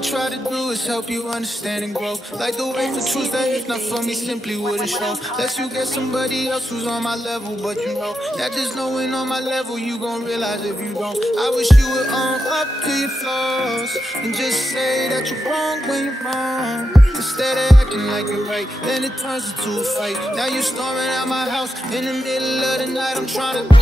try to do is help you understand and grow. Like the way for truth that if not for me simply wouldn't show. Unless you get somebody else who's on my level, but you know that just knowing on my level, you gon' realize if you don't. I wish you would own up to your flaws and just say that you're wrong when you're wrong. Instead of acting like you're right, then it turns into a fight. Now you're storming out my house in the middle of the night. I'm trying to.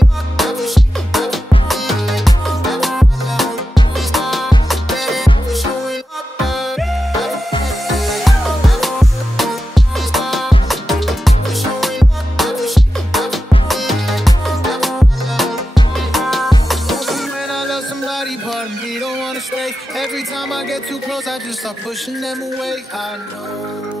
Every time I get too close, I just start pushing them away. I know.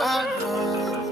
I know.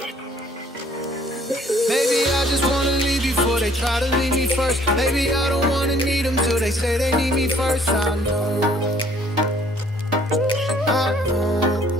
Maybe I just wanna leave before they try to leave me first. Maybe I don't wanna need them till they say they need me first. I know. I know.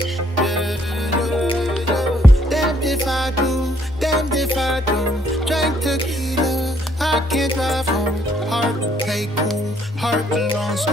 Damned if I do, damned if I don't. Drink tequila, I can't drive home. Hard to cool heart belongs to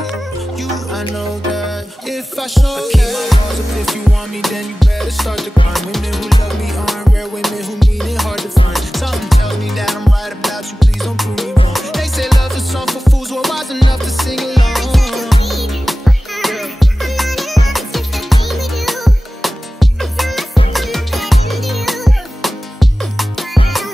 you. I know that if I show I keep my walls up, if you want me, then you better start to climb. Women who love me aren't rare. Women who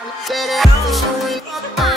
Let it out.